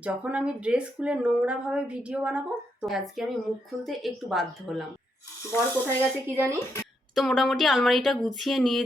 যখন আমি ড্রেস খুলে নোংরাভাবে ভিডিও বানাবো, তো আজকে আমি মুখ খুলতে একটু বাধ্য হলাম। বর কোথায় গেছে কি জানি? তো মোটামুটি আলমারিটা গুছিয়ে নিয়ে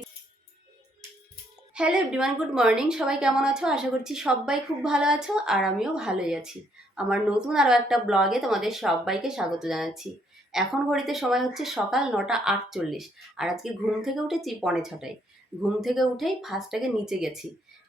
হ্যালো এভরিওয়ান গুড মর্নিং সবাই কেমন আছো? আশা করছি সবাই খুব ভালো আছো আর আমিও ভালোই আছি। আমার নতুন আরও একটা ব্লগে তোমাদের সবাইকে স্বাগত জানাচ্ছি। এখন ঘড়িতে সময় হচ্ছে সকাল নটা আটচল্লিশ আর আজকে ঘুম থেকে উঠেছি পনে ছটায়। ঘুম থেকে উঠেই ফার্স্টটাকে নিচে গেছি।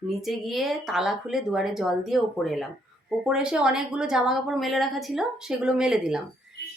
নিচে গিয়ে তালা খুলে দুয়ারে জল দিয়ে ওপরে এলাম। ওপরে এসে অনেকগুলো জামা কাপড় মেলে রাখা ছিল, সেগুলো মেলে দিলাম।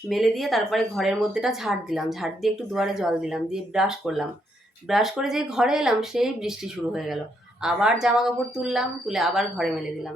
মেলে দিয়ে তারপরে ঘরের মধ্যেটা ঝাড় দিলাম। ঝাড় দিয়ে একটু দুয়ারে জল দিলাম, দিয়ে ব্রাশ করলাম। ব্রাশ করে যেই ঘরে এলাম, সেই বৃষ্টি শুরু হয়ে গেল। আবার জামা কাপড় তুললাম, তুলে আবার ঘরে মেলে দিলাম।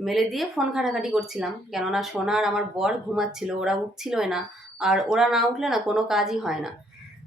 মেলে দিয়ে ফোন ঘাটাঘাটি করছিলাম, কেননা সোনার আমার বর ঘুমাচ্ছিল, ওরা উঠছিলই না, আর ওরা না উঠলে না কোনো কাজই হয় না।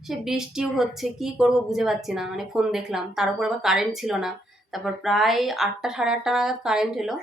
সে বৃষ্টিও হচ্ছে, কি করব বুঝে পাচ্ছি না মানে ফোন দেখলাম। তার উপর আবার কারেন্ট ছিল না। তারপর প্রায় আটটা, সাড়ে আটটা নাগাদ কারেন্ট এলো।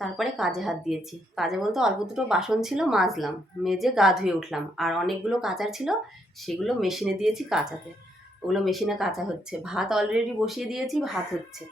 তারপরে কাজে হাত দিয়েছি। কাজে বলতে অল্প দুটো বাসন ছিল মাজলাম মেজে গা ধুয়ে উঠলাম। আর অনেকগুলো কাঁচার ছিল সেগুলো মেশিনে দিয়েছি কাচাতে। ওগুলো মেশিনে কাঁচা হচ্ছে। ভাত অলরেডি বসিয়ে দিয়েছি ভাত হচ্ছে।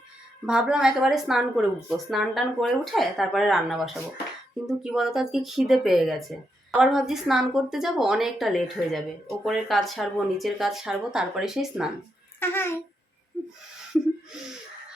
ভাবলাম একেবারে স্নান করে উঠবো। স্নান টান করে উঠে তারপরে রান্না বসাবো। কিন্তু কি বলতো আজকে খিদে পেয়ে গেছে। আবার ভাবছি স্নান করতে যাব অনেকটা লেট হয়ে যাবে। ওপরের কাজ সারবো নিচের কাজ সারবো তারপরে সেই স্নান।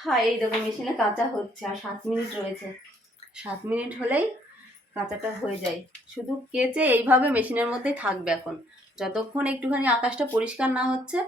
হ্যাঁ এই দেখো মেশিনে কাঁচা হচ্ছে আর সাত মিনিট রয়েছে। সাত মিনিট হলেই কাঁচাটা হয়ে যায়। শুধু কেচে এইভাবে মেশিনের মধ্যেই থাকবে এখন। যতক্ষণ একটুখানি আকাশটা পরিষ্কার না হচ্ছে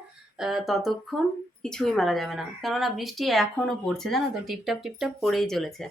ততক্ষণ কিছুই মারা যাবে না। কেননা বৃষ্টি এখনও পড়ছে, জানো তো? টিপটাপ টিপটাপ পড়েই চলেছে।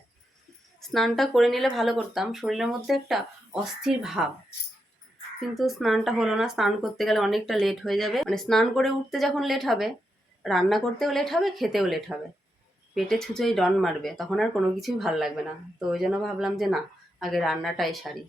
স্নানটা করে নিলে ভালো করতাম, শরীরের মধ্যে একটা অস্থির ভাব। কিন্তু স্নানটা হলো না, স্নান করতে গেলে অনেকটা লেট হয়ে যাবে। মানে স্নান করে উঠতে যখন লেট হবে, রান্না করতেও লেট হবে, খেতেও লেট হবে। পেটে ছুঁচোই ডন মারবে, তখন আর কোনো কিছুই ভালো লাগবে না। তো ওই জন্য ভাবলাম যে না, আগে রান্নাটাই সারি।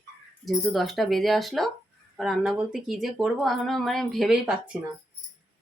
যেহেতু দশটা বেজে আসলো, রান্না বলতে কী যে করব এখনও মানে ভেবেই পাচ্ছি না।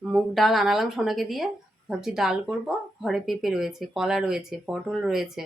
মুগ ডাল আনালাম সোনাকে দিয়ে, ভাবছি ডাল করব, ঘরে পেঁপে রয়েছে, কলা রয়েছে, পটল রয়েছে,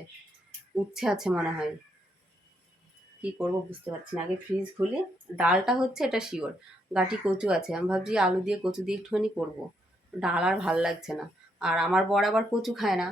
উচ্ছে আছে মনে হয়। কি করব বুঝতে পারছি না, আগে ফ্রিজ খুলি, ডালটা হচ্ছে এটা শিওর গাটি কচু আছে, আমি ভাবছি আলু দিয়ে কচু দিয়ে একটুখানি করব। ডাল আর ভালো লাগছে না, আর আমার বর আবার কচু খায় না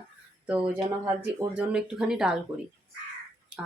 তো ওই জন্য ভাবছি ওর জন্য একটুখানি ডাল করি।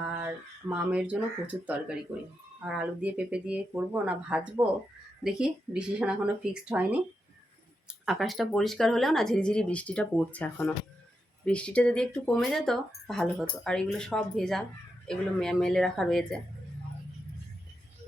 আর মামের জন্য প্রচুর তরকারি করি। আর আলু দিয়ে পেঁপে দিয়ে করব না ভাজবো, দেখি ডিসিশন এখনও ফিক্সড হয়নি। আকাশটা পরিষ্কার হলেও না ঝিরিঝিরি বৃষ্টিটা পড়ছে এখনও বৃষ্টিটা যদি একটু কমে যেত ভালো হতো। আর এগুলো সব ভেজা, এগুলো মেলে রাখা রয়েছে।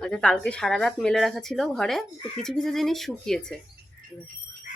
আচ্ছা কালকে সারা রাত মেলে রাখা ছিল ঘরে কিছু কিছু জিনিস শুকিয়েছে।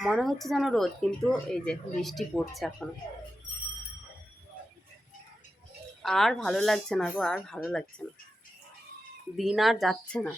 মনে হচ্ছে যেন রোদ, কিন্তু এই যে বৃষ্টি পড়ছে এখনও। আর ভালো লাগছে না গো, আর ভালো লাগছে না। দিন আর যাচ্ছে না।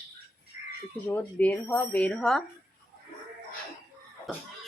একটু রোদ বের হ বের হ।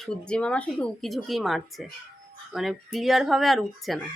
সূর্যি মামা শুধু উকি ঝুঁকি মারছে। মানে ক্লিয়ারভাবে আর উঠছে না।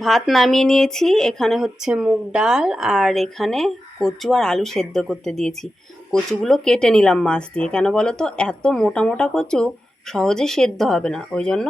ভাত নামিয়ে নিয়েছি, এখানে হচ্ছে মুগ ডাল আর এখানে কচু আর আলু সেদ্ধ করতে দিয়েছি। কচুগুলো কেটে নিলাম মাছ দিয়ে। কেন বলো তো? এত মোটা মোটা কচু সহজে সেদ্ধ হবে না। ওই জন্য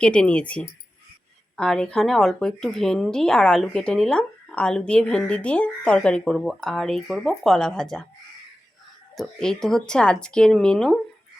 কেটে নিয়েছি। আর এখানে অল্প একটু ভেন্ডি আর আলু কেটে নিলাম। আলু দিয়ে ভেন্ডি দিয়ে তরকারি করব আর এই করব কলা ভাজা। তো এই তো হচ্ছে আজকের মেনু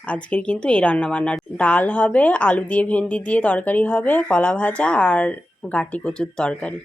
আজকের কিন্তু এই রান্না বান্না ডাল হবে, আলু দিয়ে ভেন্ডি দিয়ে তরকারি হবে, কলা ভাজা আর গাটি কচুর তরকারি।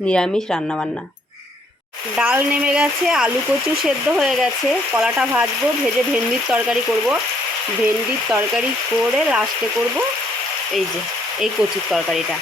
নিরামিষ রান্না বান্না ডাল নেমে গেছে, আলু কচু সেদ্ধ হয়ে গেছে। কলাটা ভাজবো, ভেজে ভেন্ডির তরকারি করব। ভেন্ডির তরকারি করে লাস্টে করব। এই যে। এই কচুর তরকারিটা।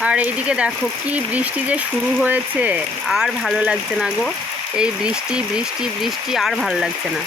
আর এইদিকে দেখো কি বৃষ্টি যে শুরু হয়েছে, আর ভালো লাগছে না গো। এই বৃষ্টি বৃষ্টি বৃষ্টি, আর ভালো লাগছে না।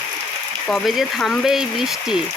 কবে যে থামবে এই বৃষ্টি?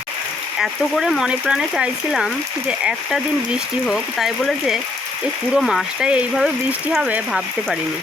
এত করে মনে প্রাণে চাইছিলাম যে একটা দিন বৃষ্টি হোক, তাই বলে যে এই পুরো মাসটাই এইভাবে বৃষ্টি হবে ভাবতে পারিনি।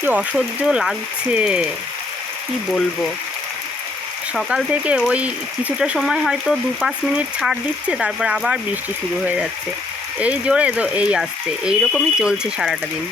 কি অসহ্য লাগছে, কি বলব? সকাল থেকে ওই কিছুটা সময় হয়তো দু পাঁচ মিনিট ছাড় দিচ্ছে, তারপর আবার বৃষ্টি শুরু হয়ে যাচ্ছে। এই জোরে তো এই আসছে, এইরকমই চলছে সারাটা দিন।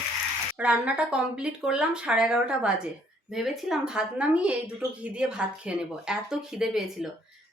রান্নাটা কমপ্লিট করলাম সাড়ে এগারোটা বাজে। ভেবেছিলাম ভাত নামিয়ে এই দুটো ঘি দিয়ে ভাত খেয়ে নেব, এত খিদে পেয়েছিল।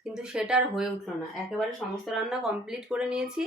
কিন্তু সেটা আর হয়ে উঠল না, একেবারে সমস্ত রান্না কমপ্লিট করে নিয়েছি,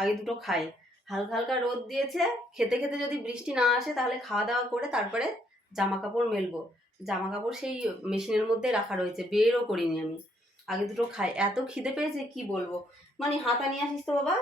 আগে দুটো খাই। হালকা হালকা রোদ দিয়েছে, খেতে খেতে যদি বৃষ্টি না আসে তাহলে খাওয়া দাওয়া করে তারপরে জামা কাপড় মেলবো। জামা কাপড় সেই মেশিনের মধ্যে রাখা রয়েছে, বেরও করিনি আমি। আগে দুটো খাই। এত খিদে পেয়েছে, কি বলব? মানে হাতা নিয়ে আসিস তো বাবা।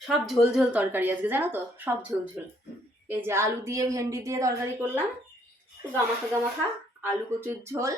সব ঝোল ঝোল তরকারি আজকে, জানো তো? সব ঝোল ঝোল। এই যে আলু দিয়ে ভেন্ডি দিয়ে তরকারি করলাম, গামাখা গামাখা, আলু কচুর ঝোল,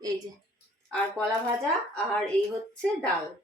এই যে। আর কলা ভাজা, আর এই হচ্ছে ডাল।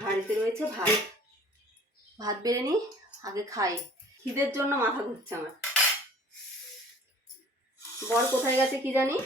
হাঁড়িতে রয়েছে ভাত। ভাত বেড়ে নি আগে খাই। খিদের জন্য মাথা ঘুরছে আমার। বর কোথায় গেছে কি জানি?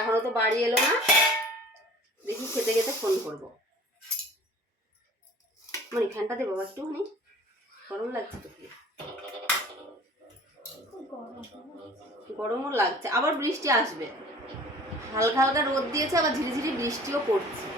এখনও তো বাড়ি এলো না। দেখি খেতে খেতে ফোন করব। মানে ফ্যানটা দেবো একটুখানি। গরম লাগছে তো গরমও লাগছে। আবার বৃষ্টি আসবে। হালকা হালকা রোদ দিয়েছে, আবার ঝিরিঝিরি বৃষ্টিও পড়ছে।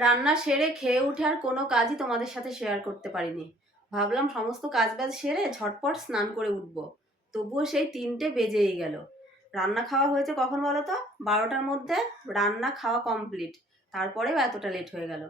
রান্না সেরে খেয়ে উঠে আর কোনো কাজই তোমাদের সাথে শেয়ার করতে পারিনি। ভাবলাম সমস্ত কাজ বাজ সেরে ঝটপট স্নান করে উঠব। তবুও সেই তিনটে বেজেই গেল। রান্না খাওয়া হয়েছে কখন বলো তো? বারোটার মধ্যে রান্না খাওয়া কমপ্লিট তারপরেও এতটা লেট হয়ে গেল।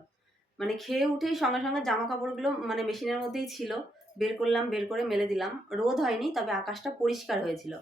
মানে খেয়ে উঠেই সঙ্গে সঙ্গে জামা কাপড়গুলো মানে মেশিনের মধ্যেই ছিল। বের করলাম, বের করে মেলে দিলাম। রোদ হয়নি, তবে আকাশটা পরিষ্কার হয়েছিল।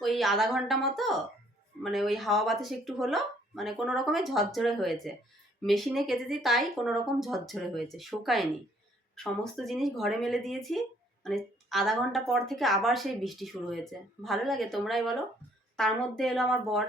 ওই আধা ঘণ্টা মতো মানে ওই হাওয়া বাতাস একটু হলো মানে কোনো রকমের ঝরঝরে হয়েছে। মেশিনে কেচেছি তাই কোনো রকম ঝরঝরে হয়েছে, শুকায়নি। সমস্ত জিনিস ঘরে মেলে দিয়েছি মানে আধা ঘণ্টা পর থেকে আবার সেই বৃষ্টি শুরু হয়েছে। ভালো লাগে তোমরাই বলো। তার মধ্যে এলো আমার বর,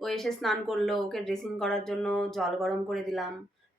ও এসে স্নান করল, ওকে ড্রেসিং করার জন্য জল গরম করে দিলাম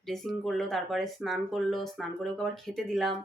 ড্রেসিং করল, তারপরে স্নান করল, স্নান করে ওকে আবার খেতে দিলাম,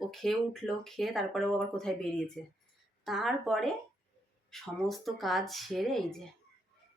ও খেয়ে উঠল, খেয়ে তারপরে ও আবার কোথায় বেরিয়েছে। তারপরে সমস্ত কাজ সেরে এই যে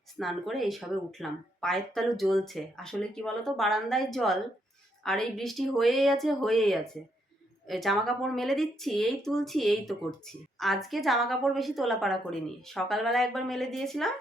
স্নান করে এইসবে উঠলাম। পায়ের তালু জ্বলছে। আসলে কি বলতো? বারান্দায় জল আর এই বৃষ্টি হয়েই আছে হয়েই আছে। জামা কাপড় মেলে দিচ্ছি, এই তুলছি, এই তো করছি। আজকে জামা কাপড় বেশি তোলাপাড়া করিনি। সকালবেলা একবার মেলে দিয়েছিলাম,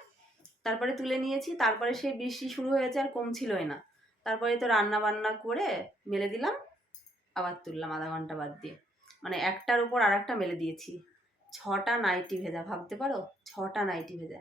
তারপরে তুলে নিয়েছি, তারপরে সেই বৃষ্টি শুরু হয়েছে আর কমছিলই না। তারপরে তো রান্না বান্না করে মেলে দিলাম, আবার তুললাম আধা ঘণ্টা বাদ দিয়ে। মানে একটার উপর আর একটা মেলে দিয়েছি। ছটা নাইটি ভেজা, ভাবতে পারো? ছটা নাইটি ভেজা।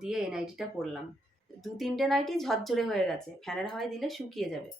দিয়ে এই নাইটিটা পরলাম দু তিনটে নাইটি ঝরঝরে হয়ে গেছে। ফ্যানের হাওয়ায় দিলে শুকিয়ে যাবে।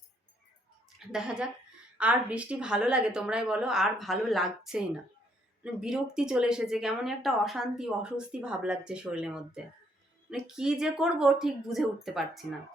দেখা যাক, আর বৃষ্টি ভালো লাগে তোমরাই বলো, আর ভালো লাগছেই না। মানে বিরক্তি চলে এসেছে, কেমনই একটা অশান্তি, অস্বস্তি ভাব লাগছে শরীরের মধ্যে। মানে কি যে করব ঠিক বুঝে উঠতে পারছি না।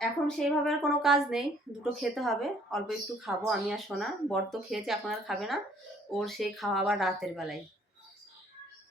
এখন সেইভাবে আর কোনো কাজ নেই, দুটো খেতে হবে, অল্প একটু খাব আমি আর সোনা। বর তো খেয়েছে, এখন আর খাবে না। ওর সেই খাওয়া আবার রাতের বেলায়।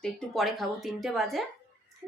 তো একটু পরে খাব, তিনটে বাজে।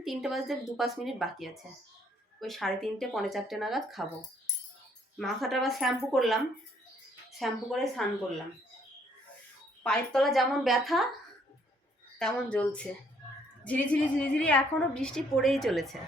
তিনটে বাজতে দু পাঁচ মিনিট বাকি আছে। ওই সাড়ে তিনটে, পনে চারটে নাগাদ খাব। মাথাটা আবার শ্যাম্পু করলাম। শ্যাম্পু করে স্নান করলাম। পায়ের তলা যেমন ব্যথা, তেমন জ্বলছে। ঝিরিঝিরি ঝিরিঝিরি এখনও বৃষ্টি পড়েই চলেছে।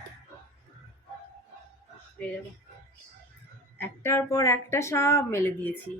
একটার পর একটা সব মেলে দিয়েছি।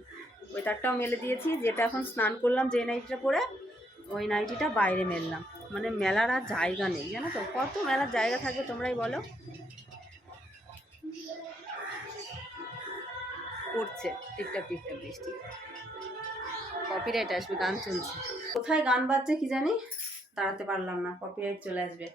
ওই তারটাও মেলে দিয়েছি, যেটা এখন স্নান করলাম যে নাইটিটা পরে, ওই নাইটিটা বাইরে মেললাম। মানে মেলার আর জায়গা নেই, জানো তো? কত মেলার জায়গা থাকবে তোমরাই বলো? পড়ছে টিপটাপ টিপটাপ বৃষ্টি। কপিরাইট আসবে, গান চলছে। কোথায় গান বাজছে কি জানি? দাঁড়াতে পারলাম না কপিরাইট চলে আসবে।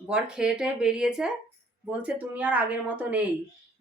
বর খেয়ে টেয়ে বেরিয়েছে, বলছে, তুমি আর আগের মতো নেই।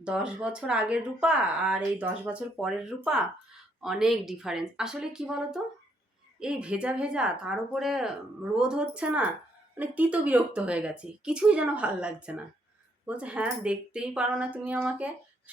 দশ বছর আগের রূপা আর এই দশ বছর পরের রূপা। অনেক ডিফারেন্স আসলে কি বলতো? এই ভেজা ভেজা, তার উপরে রোদ হচ্ছে না মানে তিতো বিরক্ত হয়ে গেছি, কিছুই যেন ভালো লাগছে না। বলছে হ্যাঁ দেখতেই পারো না তুমি আমাকে,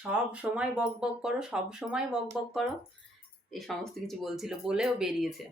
সব সময় বক বক করো, সব সময় বক বক করো। এই সমস্ত কিছু বলছিল বলেও বেরিয়েছে।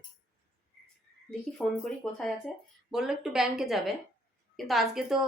দেখি ফোন করি কোথায় আছে। বলল, একটু ব্যাংকে যাবে, কিন্তু আজকে তো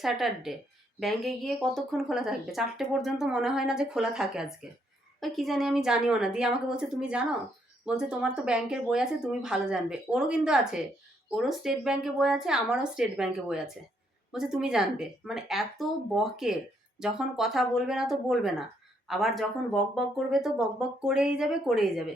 স্যাটারডে ব্যাংকে গিয়ে কতক্ষণ খোলা থাকবে? চারটে পর্যন্ত মনে হয় না যে খোলা থাকে আজকে। ওই কি জানি আমি জানিও না, দিয়ে আমাকে বলছে, তুমি জানো বলছে, তোমার তো ব্যাংকের বই আছে, তুমি ভালো জানবে। ওরও কিন্তু আছে। ওরও স্টেট ব্যাংকে বই আছে, আমারও স্টেট ব্যাংকে বই আছে। বলছে, তুমি জানবে। মানে এত বকে, যখন কথা বলবে না তো বলবে না। আবার যখন বক বক করবে তো বক বক করেই যাবে করেই যাবে।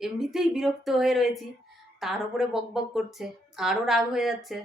এমনিতেই বিরক্ত হয়ে রয়েছি। তার উপরে বক বক করছে, আরও রাগ হয়ে যাচ্ছে।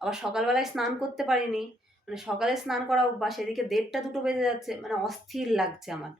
আবার সকালবেলায় স্নান করতে পারিনি। মানে সকালে স্নান করা অভ্যাস, এদিকে দেড়টা দুটো বেজে যাচ্ছে। মানে অস্থির লাগছে আমার।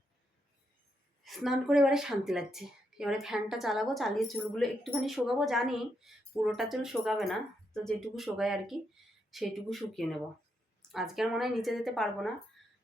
স্নান করে এবারে শান্তি লাগছে। এবারে ফ্যানটা চালাবো, চালিয়ে চুলগুলো একটুখানি শোকাবো, জানি পুরোটা চুল শোকাবে না, তো যেটুকু শোকায় আর কি, সেইটুকু শুকিয়ে নেব। আজকের মনে হয় নিচে যেতে পারব না,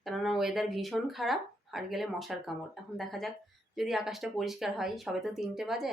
কেননা ওয়েদার ভীষণ খারাপ, আর গেলে মশার কামড়। এখন দেখা যাক, যদি আকাশটা পরিষ্কার হয়, সবে তো তিনটে বাজে,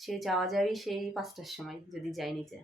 সে যাওয়া যাবে সেই পাঁচটার সময়, যদি যাই নিচে।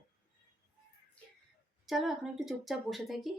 চলো এখন একটু চুপচাপ বসে থাকি।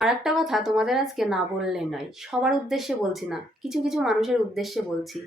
আর একটা কথা তোমাদের আজকে না বললে নয়, সবার উদ্দেশ্যে বলছি না, কিছু কিছু মানুষের উদ্দেশ্যে বলছি।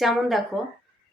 যেমন দেখো,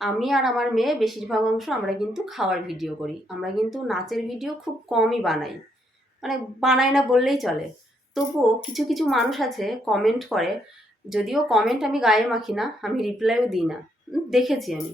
আমি আর আমার মেয়ে বেশিরভাগ অংশ আমরা কিন্তু খাওয়ার ভিডিও করি। আমরা কিন্তু নাচের ভিডিও খুব কমই বানাই। মানে বানাই না বললেই চলে। তবুও কিছু কিছু মানুষ আছে কমেন্ট করে, যদিও কমেন্ট আমি গায়ে মাখি না, আমি রিপ্লাইও দিই না। দেখেছি আমি।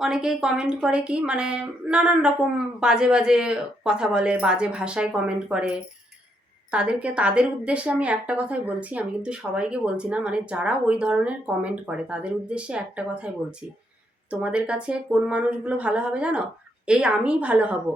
অনেকেই কমেন্ট করে কি মানে নানান রকম বাজে বাজে কথা বলে, বাজে ভাষায় কমেন্ট করে। তাদেরকে, তাদের উদ্দেশ্যে আমি একটা কথাই বলছি, আমি কিন্তু সবাইকে বলছি না মানে যারা ওই ধরনের কমেন্ট করে, তাদের উদ্দেশ্যে একটা কথাই বলছি। তোমাদের কাছে কোন মানুষগুলো ভালো হবে জানো? এই আমিই ভালো হব।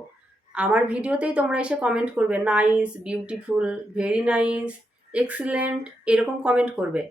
আমার ভিডিওতেই তোমরা এসে কমেন্ট করবে nice beautiful very nice excellent এরকম কমেন্ট করবে।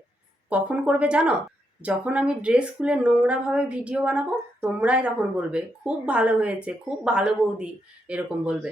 কখন করবে জানো? যখন আমি ড্রেস খুলে নোংরাভাবে ভিডিও বানাবো, তোমরাই তখন বলবে, খুব ভালো হয়েছে, খুব ভালো বৌদি, এরকম বলবে।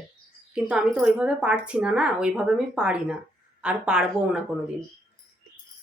কিন্তু আমি তো ওইভাবে পারছি না না? ওইভাবে আমি পারি না। আর পারবও না কোনো দিন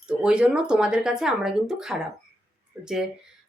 তো ওই জন্য তোমাদের কাছে আমরা কিন্তু খারাপ। যে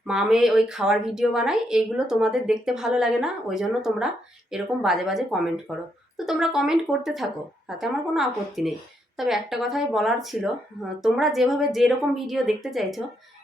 মামে ওই খাওয়ার ভিডিও বানাই এইগুলো তোমাদের দেখতে ভালো লাগে না? ওই জন্য তোমরা এরকম বাজে বাজে কমেন্ট করো। তো তোমরা কমেন্ট করতে থাকো তাতে আমার কোনো আপত্তি নেই। তবে একটা কথাই বলার ছিল হ্যাঁ, তোমরা যেভাবে যেরকম ভিডিও দেখতে চাইছো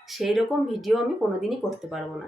সেই রকম ভিডিও আমি কোনো দিনই করতে পারব না।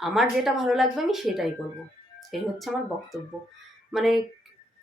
আমার যেটা ভালো লাগবে আমি সেটাই করব। এই হচ্ছে আমার বক্তব্য। মানে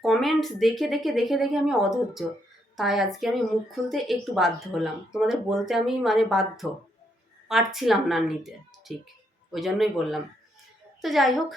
কমেন্টস দেখে দেখে দেখে দেখে আমি অধৈর্য। তাই আজকে আমি মুখ খুলতে একটু বাধ্য হলাম। তোমাদের বলতে আমি মানে বাধ্য। পারছিলাম না নিতে, ঠিক। ওই জন্যই বললাম। তো যাই হোক,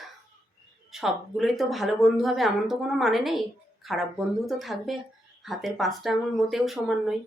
সবগুলোই তো ভালো বন্ধু হবে, এমন তো কোনো মানে নেই। খারাপ বন্ধু তো থাকবে। হাতের পাঁচটা আঙুল মোটেও সমান নয়।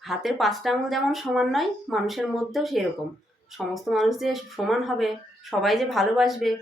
হাতের পাঁচটা আঙুল যেমন সমান নয়, মানুষের মধ্যেও সেরকম। সমস্ত মানুষ যে সমান হবে, সবাই যে ভালোবাসবে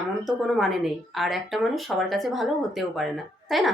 এমন তো কোনো মানে নেই। আর একটা মানুষ সবার কাছে ভালো হতেও পারে না, তাই না?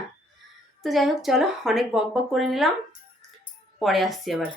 তো যাই হোক, চলো অনেক বক বক করে নিলাম। পরে আসছি আবার।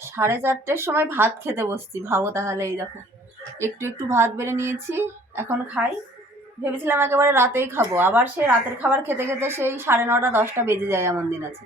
সাড়ে চারটের সময় ভাত খেতে বসছি, ভাবো তাহলে এই দেখো। একটু একটু ভাত বেড়ে নিয়েছি, এখন খাই। ভেবেছিলাম একেবারে রাতেই খাব, আবার সেই রাতের খাবার খেতে খেতে সেই সাড়ে নটা, দশটা বেজে যায় এমন দিন আছে।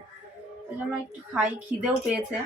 ওই জন্য একটু খাই, খিদেও পেয়েছে।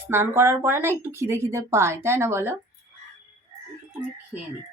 স্নান করার পরে না একটু খিদে খিদে পাই তাই না বলো? একটুখানি খেয়ে নিই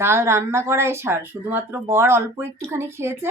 ডাল রান্না করাই সার, শুধুমাত্র বর অল্প একটুখানি খেয়েছে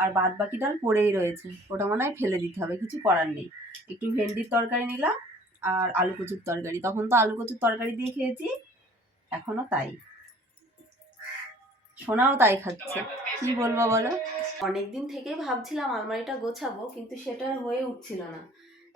আর বাদ বাকি ডাল পড়েই রয়েছে। ওটা মনে হয় ফেলে দিতে হবে, কিছু করার নেই। একটু ভেন্ডির তরকারি নিলাম আর আলু কচুর তরকারি। তখন তো আলু কচুর তরকারি দিয়ে খেয়েছি এখনও তাই। সোনাও তাই খাচ্ছে। কি বলব বলো? অনেক দিন থেকেই ভাবছিলাম আলমারিটা গোছাবো, কিন্তু সেটা হয়ে উঠছিল না।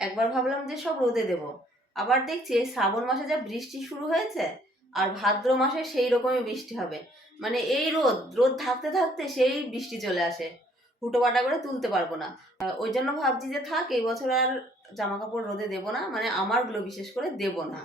একবার ভাবলাম যে সব রোদে দেব। আবার দেখছি এই শ্রাবণ মাসে যা বৃষ্টি শুরু হয়েছে আর ভাদ্র মাসে সেই রকমই বৃষ্টি হবে। মানে এই রোদ রোদ থাকতে থাকতে সেই বৃষ্টি চলে আসে। হুটো পাটা করে তুলতে পারব না। ওই জন্য ভাবছি যে থাক, এই বছর আর জামা কাপড় রোদে দেবো না মানে আমারগুলো বিশেষ করে দেবো না।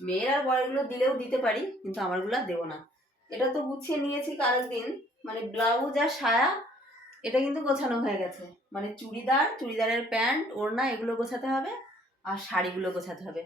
মেয়ের আর বড়গুলো দিলেও দিতে পারি, কিন্তু আমারগুলো আর দেবো না। এটা তো গুছিয়ে নিয়েছি কালকে দিন মানে ব্লাউজ আর সায়া, এটা কিন্তু গোছানো হয়ে গেছে। মানে চুড়িদার, চুড়িদারের প্যান্ট, ওড়না, এগুলো গোছাতে হবে, আর শাড়িগুলো গোছাতে হবে।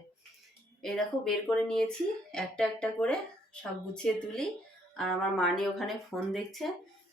এই দেখো বের করে নিয়েছি, একটা একটা করে সব গুছিয়ে তুলি। আর আমার মানি ওখানে ফোন দেখছে,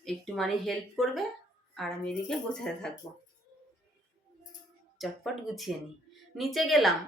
একটু মানে হেল্প করবে, আর আমি এদিকে গোছাতে থাকব। চটপট গুছিয়ে নিই নিচে গেলাম।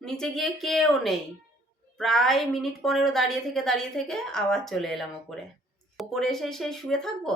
নিচে গিয়ে কেউ নেই। প্রায় মিনিট পনেরো দাঁড়িয়ে থেকে দাঁড়িয়ে থেকে আবার চলে এলাম ওপরে। ওপরে এসে সেই শুয়ে থাকব?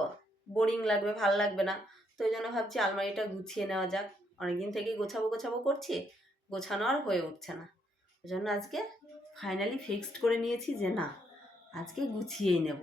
বোরিং লাগবে, ভালো লাগবে না। তো ওই জন্য ভাবছি আলমারিটা গুছিয়ে নেওয়া যাক। অনেকদিন থেকেই গোছাবো গোছাবো করছি, গোছানো আর হয়ে উঠছে না। জন্য আজকে ফাইনালি ফিক্সড করে নিয়েছি যে না, আজকে গুছিয়েই নেব।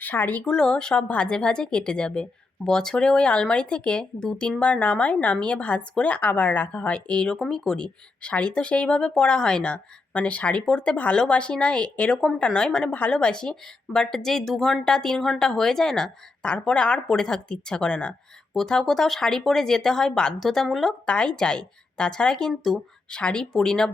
শাড়িগুলো সব ভাজে ভাজে কেটে যাবে। বছরে ওই আলমারি থেকে দু তিনবার নামাই নামিয়ে ভাঁজ করে আবার রাখা হয়। এই রকমই করি। শাড়ি তো সেইভাবে পরা হয় না। মানে শাড়ি পরতে ভালোবাসি না এরকমটা নয়। মানে ভালোবাসি বাট যেই দু ঘণ্টা, তিন ঘণ্টা হয়ে যায় না, তারপরে আর পরে থাকতে ইচ্ছা করে না। কোথাও কোথাও শাড়ি পরে যেতে হয় বাধ্যতামূলক, তাই যাই। তাছাড়া কিন্তু শাড়ি পরি না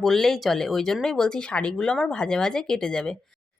বললেই চলে। ওই জন্যই বলছি, শাড়িগুলো আমার ভাজে ভাজে কেটে যাবে।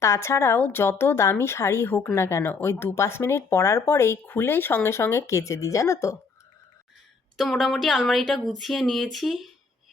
তাছাড়াও যত দামি শাড়ি হোক না কেন, ওই দু পাঁচ মিনিট পরার পরেই খুলেই সঙ্গে সঙ্গে কেচে দিই, জানো তো। তো মোটামুটি আলমারিটা গুছিয়ে নিয়েছি।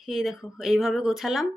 এই দেখো, এইভাবে গোছালাম।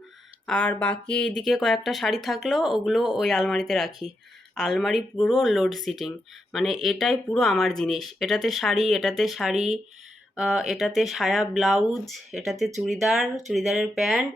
আর বাকি এদিকে কয়েকটা শাড়ি থাকল, ওগুলো ওই আলমারিতে রাখি। আলমারি পুরো লোড সিটিং মানে এটাই পুরো আমার জিনিস। এটাতে শাড়ি এটাতে শাড়ি এটাতে সায়া ব্লাউজ, এটাতে চুড়িদার, চুড়িদারের প্যান্ট,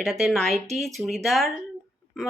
এটাতে নাইটি, চুড়িদার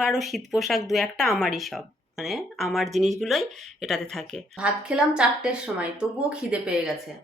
আরও শীত পোশাক দু একটা আমারই সব। মানে আমার জিনিসগুলোই এটাতে থাকে। ভাত খেলাম চারটের সময়, তবুও খিদে পেয়ে গেছে।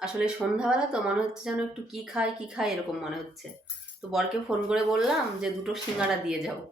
আসলে সন্ধ্যাবেলা তো মনে হচ্ছে যেন একটু কি খাই কি খাই এরকম মনে হচ্ছে। তো বরকে ফোন করে বললাম যে দুটো সিঙ্গারা দিয়ে যাও।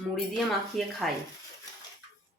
মুড়ি দিয়ে মাখিয়ে খাই।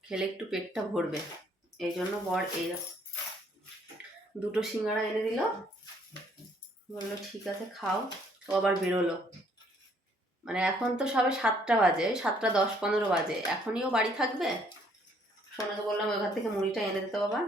খেলে একটু পেটটা ভরবে। এই জন্য বর এই দুটো সিঙ্গারা এনে দিল। বলল, ঠিক আছে, খাও। ও আবার বেরোলো। মানে এখন তো সবে সাতটা বাজে সাতটা দশ পনেরো বাজে। এখনই ও বাড়ি থাকবে? সোনাকে বললাম ওই ঘর থেকে মুড়িটা এনে দিতে বাবা।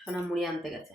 সোনা মুড়ি আনতে গেছে।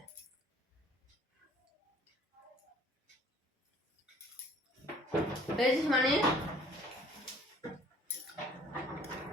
মানে?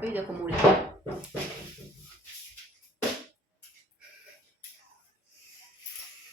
ওই দেখো মুড়ি।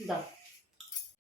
দাও।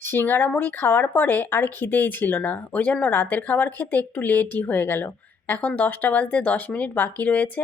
সিঙ্গারা মুড়ি খাওয়ার পরে আর খিদেই ছিল না। ওই জন্য রাতের খাবার খেতে একটু লেটই হয়ে গেল। এখন দশটা বাজতে দশ মিনিট বাকি রয়েছে।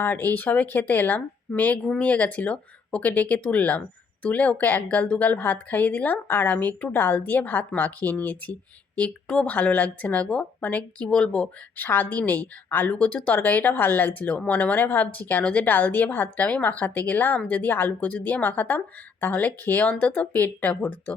আর এই সবে খেতে এলাম। মেয়ে ঘুমিয়ে গেছিল। ওকে ডেকে তুললাম। তুলে ওকে এক গাল দুগাল ভাত খাইয়ে দিলাম আর আমি একটু ডাল দিয়ে ভাত মাখিয়ে নিয়েছি। একটুও ভালো লাগছে না গো। মানে কি বলব, স্বাদই নেই। আলু কচুর তরকারিটা ভালো লাগছিল। মনে মনে ভাবছি, কেন যে ডাল দিয়ে ভাতটা আমি মাখাতে গেলাম, যদি আলু কচু দিয়ে মাখাতাম, তাহলে খেয়ে অন্তত পেটটা ভরতো।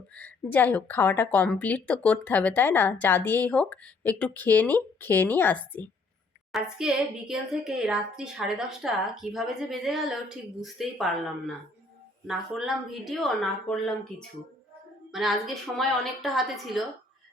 যাই হোক, খাওয়াটা কমপ্লিট তো করতে হবে, তাই না? যা দিয়েই হোক, একটু খেয়ে নিই খেয়ে নিয়ে আসছি। আজকে বিকেল থেকে রাত্রি সাড়ে দশটা, কীভাবে যে বেজে গেল ঠিক বুঝতেই পারলাম না। না করলাম ভিডিও না করলাম কিছু। মানে আজকে সময় অনেকটা হাতে ছিল।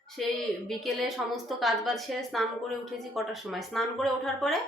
সেই বিকেলে সমস্ত কাজ বাজ সেরে স্নান করে উঠেছি কটার সময়। স্নান করে ওঠার পরে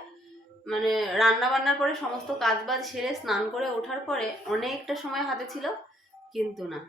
মানে রান্না বান্নার পরে সমস্ত কাজ বাজ সেরে স্নান করে ওঠার পরে অনেকটা সময় হাতে ছিল, কিন্তু না।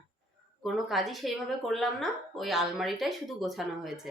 কোনো কাজই সেইভাবে করলাম না। ওই আলমারিটাই শুধু গোছানো হয়েছে।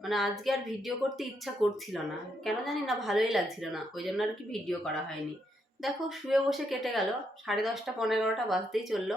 মানে আজকে আর ভিডিও করতে ইচ্ছা করছিল না। কেন জানি না, ভালোই লাগছিল না। ওই জন্য আর কি ভিডিও করা হয়নি। দেখো শুয়ে বসে কেটে গেল। সাড়ে দশটা পনেরো বাজতেই চলল।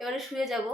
এবারে শুয়ে যাব।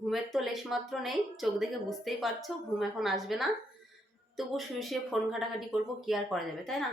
ঘুমের তো লেশমাত্র নেই, চোখ দেখে বুঝতেই পারছ, ঘুম এখন আসবে না। তবু শুয়ে শুয়ে ফোন ঘাটাঘাটি করব, কি আর করা যাবে, তাই না?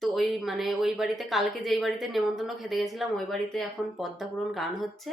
তো ওই মানে ওই বাড়িতে, কালকে যেই বাড়িতে নেমন্তন্ন খেতে গেছিলাম, ওই বাড়িতে এখন পদ্মাপুরণ গান হচ্ছে।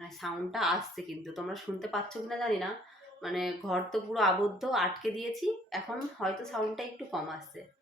মানে সাউন্ডটা আসছে কিন্তু, তোমরা শুনতে পাচ্ছ কি না জানি না। মানে ঘর তো পুরো আবদ্ধ, আটকে দিয়েছি। এখন হয়তো সাউন্ডটা একটু কম আসছে।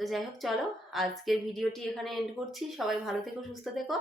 তো যাই হোক, চলো আজকের ভিডিওটি এখানে এন্ড করছি। সবাই ভালো থেকো, সুস্থ থেকো।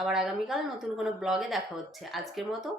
আবার আগামীকাল নতুন কোনো ব্লগে দেখা হচ্ছে। আজকের মতো,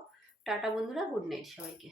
টাটা বন্ধুরা গুড নাইট সবাইকে।